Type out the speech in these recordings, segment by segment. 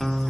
is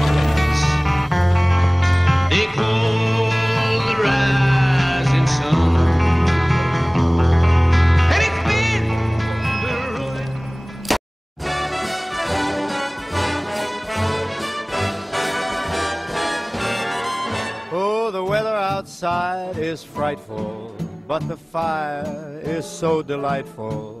outside is frightful, but the fire is so delightful.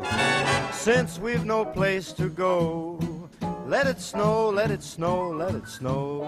Since we've no place to go, let it snow, let it snow, let it snow.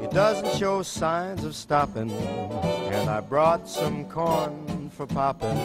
It doesn't show signs of stopping, and I brought some corn for popping.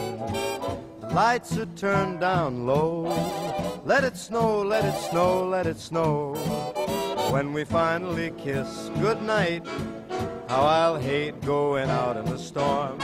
The lights are turned down low. Let it snow, let it snow, let it snow. When we finally kiss goodnight, how I'll hate going out in the storm.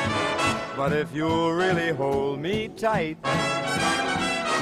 But if you'll really hold me tight,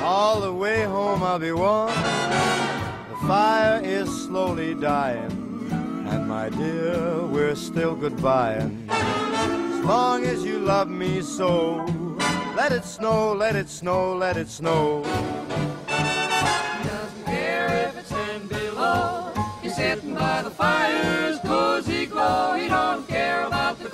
all the way home I'll be warm. The fire is slowly dying, and my dear, we're still goodbying. As long as you love me so, let it snow, let it snow, let it snow.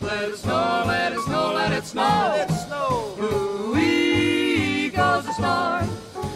Let it snow, let it snow, let it snow. Let it snow. Ooh-wee goes the star.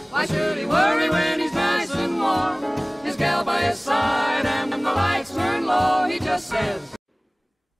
Why should he worry when he's nice and warm? His gal by his side and when the lights turn low, he just says,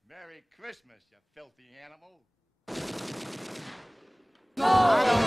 Merry Christmas, you filthy animal. Snow. I don't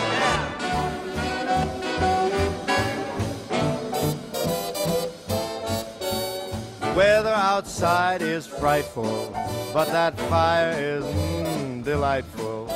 Weather outside is frightful, but that fire is mm, delightful.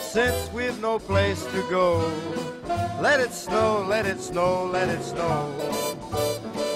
Since we've no place to go, let it snow, let it snow, let it snow.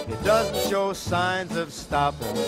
It doesn't show signs of stopping,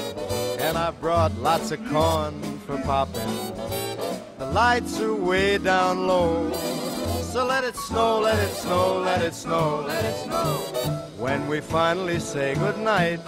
and I've brought lots of corn for popping. The lights are way down low, so let it snow, let it snow, let it snow, let it snow. When we finally say goodnight,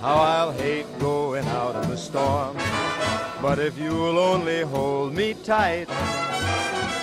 how I'll hate going out in the storm. But if you'll only hold me tight,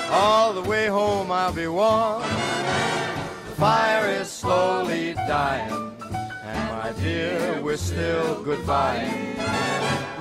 all the way home I'll be warm. The fire is slowly dying, and my dear, we're still goodbye.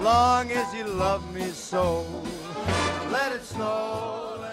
Long as you love me so, let it snow.